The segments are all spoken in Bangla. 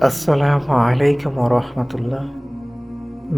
আসসালামু আলাইকুম রহমতুল্লাহ।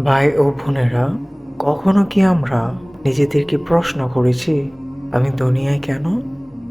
ভাই ও বোনেরা, কখনো কি আমরা নিজেদেরকে প্রশ্ন করেছি, আমি দুনিয়ায় কেন?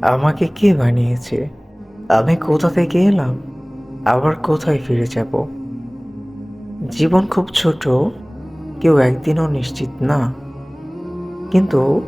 আমাকে কে বানিয়েছে? আমি কোথা থেকে এলাম? আবার কোথায় ফিরে যাব? জীবন খুব ছোট, কেউ একদিনও নিশ্চিত না। কিন্তু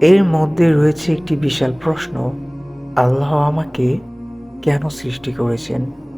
এর মধ্যে রয়েছে একটি বিশাল প্রশ্ন, আল্লাহ আমাকে কেন সৃষ্টি করেছেন?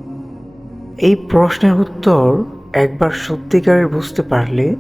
এই প্রশ্নের উত্তর একবার সত্যিকারের বুঝতে পারলে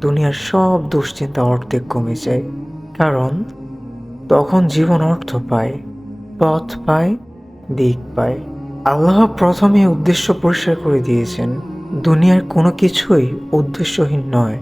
দুনিয়ার সব দুশ্চিন্তা অর্ধেক কমে যায়। কারণ তখন জীবন অর্থ পায়, পথ পায়, দিক পায়। আল্লাহ প্রথমে উদ্দেশ্য পরিষ্কার করে দিয়েছেন, দুনিয়ার কোনো কিছুই উদ্দেশ্যহীন নয়।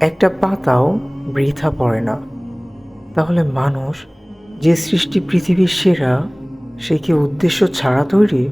একটা পাতাও বৃথা পড়ে না। তাহলে মানুষ যে সৃষ্টি পৃথিবীর সেরা, সে কি উদ্দেশ্য ছাড়া তৈরি?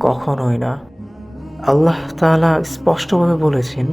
কখনোই না। আল্লাহ তাআলা স্পষ্টভাবে বলেছেন,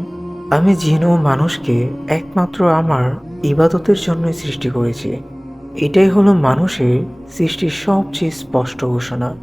আমি জিন ও মানুষকে একমাত্র আমার ইবাদতের জন্যই সৃষ্টি করেছি। এটাই হলো মানুষের সৃষ্টির সবচেয়ে স্পষ্ট ঘোষণা।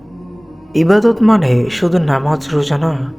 ইবাদত মানে শুধু নামাজ, রোজা না,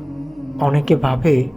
অনেকে ভাবে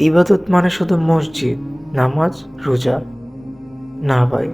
ইবাদত মানে শুধু মসজিদ, নামাজ, রোজা। না ভাই,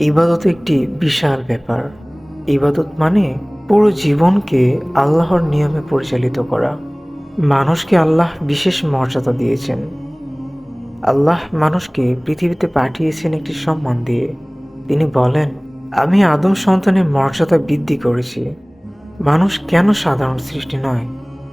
ইবাদত একটি বিশাল ব্যাপার। ইবাদত মানে পুরো জীবনকে আল্লাহর নিয়মে পরিচালিত করা। মানুষকে আল্লাহ বিশেষ মর্যাদা দিয়েছেন। আল্লাহ মানুষকে পৃথিবীতে পাঠিয়েছেন একটি সম্মান দিয়ে। তিনি বলেন, আমি আদম সন্তানের মর্যাদা বৃদ্ধি করেছি। মানুষ কেন সাধারণ সৃষ্টি নয়?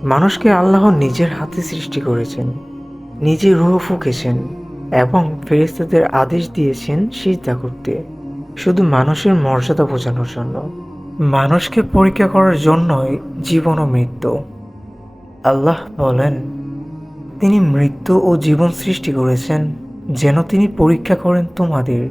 মানুষকে আল্লাহ নিজের হাতে সৃষ্টি করেছেন, নিজে রুহ ফুঁকেছেন এবং ফেরিস্তাদের আদেশ দিয়েছেন সিজদা করতে। শুধু মানুষের মর্যাদা বোঝানোর জন্য। মানুষকে পরীক্ষা করার জন্যই জীবন ও মৃত্যু। আল্লাহ বলেন, তিনি মৃত্যু ও জীবন সৃষ্টি করেছেন, যেন তিনি পরীক্ষা করেন তোমাদের।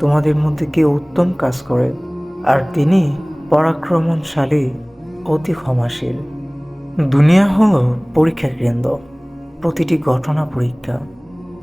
তোমাদের মধ্যে কে উত্তম কাজ করে, আর তিনি পরাক্রমণশালী, অতি ক্ষমাশীল। দুনিয়া হল পরীক্ষা কেন্দ্র, প্রতিটি ঘটনা পরীক্ষা।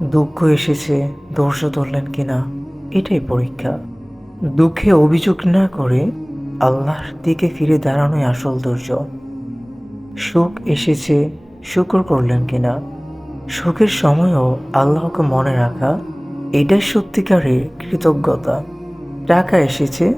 দুঃখ এসেছে ধৈর্য ধরলেন কিনা, এটাই পরীক্ষা। দুঃখে অভিযোগ না করে আল্লাহর দিকে ফিরে দাঁড়ানোই আসল ধৈর্য। সুখ এসেছে, শুকর করলেন কিনা? সুখের সময়ও আল্লাহকে মনে রাখা, এটাই সত্যিকারের কৃতজ্ঞতা। টাকা এসেছে,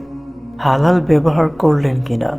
হালাল ব্যবহার করলেন কিনা?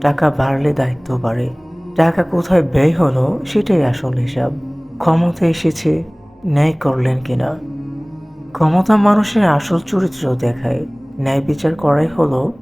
টাকা বাড়লে দায়িত্ব বাড়ে। টাকা কোথায় ব্যয় হলো, সেটাই আসল হিসাব। ক্ষমতা এসেছে, ন্যায় করলেন কিনা? ক্ষমতা মানুষের আসল চরিত্র দেখায়। ন্যায় বিচার করাই হলো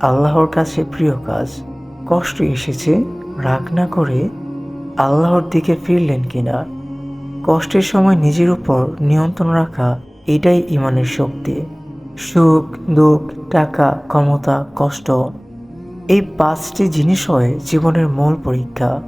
আল্লাহর কাছে প্রিয় কাজ। কষ্ট এসেছে, রাগ না করে আল্লাহর দিকে ফিরলেন কিনা। কষ্টের সময় নিজের উপর নিয়ন্ত্রণ রাখা, এটাই ইমানের শক্তি। সুখ, দুঃখ, টাকা, ক্ষমতা, কষ্ট, এই পাঁচটি জিনিস হয় জীবনের মূল পরীক্ষা।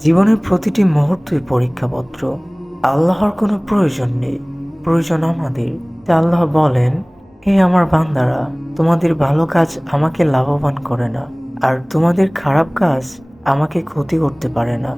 জীবনের প্রতিটি মুহূর্তই পরীক্ষাপত্র। আল্লাহর কোনো প্রয়োজন নেই, প্রয়োজন আমাদের। আল্লাহ বলেন হে আমার বান্দারা, তোমাদের ভালো কাজ আমাকে লাভবান করে না, আর তোমাদের খারাপ কাজ আমাকে ক্ষতি করতে পারে না।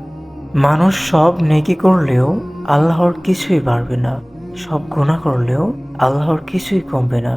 মানুষ সব নেকি করলেও আল্লাহর কিছুই বাড়বে না, সব গুণা করলেও আল্লাহর কিছুই কমবে না।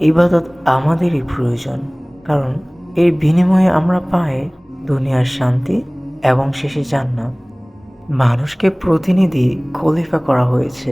ইবাদত আমাদেরই প্রয়োজন, কারণ এর বিনিময়ে আমরা পাই দুনিয়ার শান্তি এবং শেষে জান্নাত। মানুষকে প্রতিনিধি খলিফা করা হয়েছে।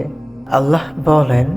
আল্লাহ বলেন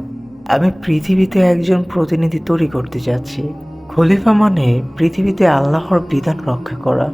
আমি পৃথিবীতে একজন প্রতিনিধি তৈরি করতে যাচ্ছি। খলিফা মানে পৃথিবীতে আল্লাহর বিধান রক্ষা করা,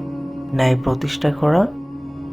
ন্যায় প্রতিষ্ঠা করা,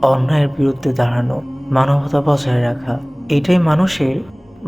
অন্যায়ের বিরুদ্ধে দাঁড়ানো, মানবতা বজায় রাখা, এটাই মানুষের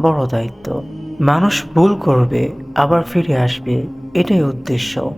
বড় দায়িত্ব। মানুষ ভুল করবে, আবার ফিরে আসবে, এটাই উদ্দেশ্য।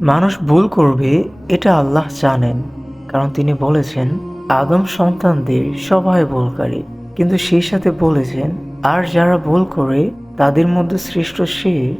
মানুষ ভুল করবে, এটা আল্লাহ জানেন, কারণ তিনি বলেছেন, আদম সন্তানদের সবাই ভুলকারী। কিন্তু সেই সাথে বলেছেন, আর যারা ভুল করে তাদের মধ্যে শ্রেষ্ঠ সে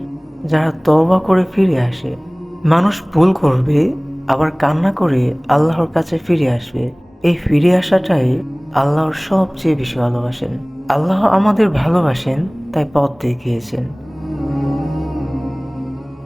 যারা তওবা করে ফিরে আসে। মানুষ ভুল করবে, আবার কান্না করে আল্লাহর কাছে ফিরে আসবে। এই ফিরে আসাটাই আল্লাহর সবচেয়ে বেশি ভালোবাসেন। আল্লাহ আমাদের ভালোবাসেন, তাই পথ দেখিয়েছেন।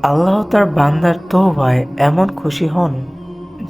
আল্লাহ তার বান্দার তৌবায় এমন খুশি হন,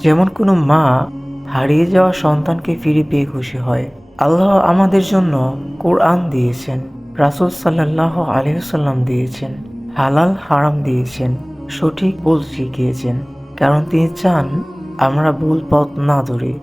যেমন কোনো মা হারিয়ে যাওয়া সন্তানকে ফিরে পেয়ে খুশি হয়। আল্লাহ আমাদের জন্য কোরআন দিয়েছেন। রাসুল সাল্লাহ আলহিসাল্লাম দিয়েছেন, হালাল, হারাম দিয়েছেন, সঠিক ভুল শিখিয়েছেন। কারণ তিনি চান আমরা ভুল পথ না ধরি,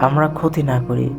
আমরা ক্ষতি না করি,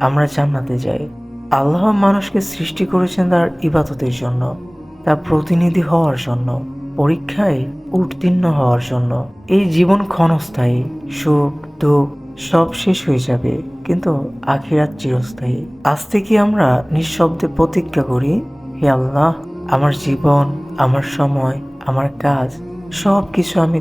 আমরা জান্নাতে যাই। আল্লাহ মানুষকে সৃষ্টি করেছেন তার ইবাদতের জন্য, তার প্রতিনিধি হওয়ার জন্য, পরীক্ষায় উত্তীর্ণ হওয়ার জন্য। এই জীবন ক্ষণস্থায়ী, সুখ, দুঃখ সব শেষ হয়ে যাবে, কিন্তু আখিরাত চিরস্থায়ী। আজ থেকে আমরা নিঃশব্দে প্রতিজ্ঞা করি, হে আল্লাহ, আমার জীবন, আমার সময়, আমার কাজ সব কিছু আমি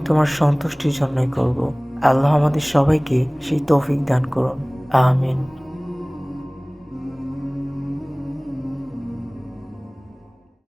তোমার সন্তুষ্টির জন্যই করব। আল্লাহ আমাদের সবাইকে সেই তৌফিক দান করুন। আমিন।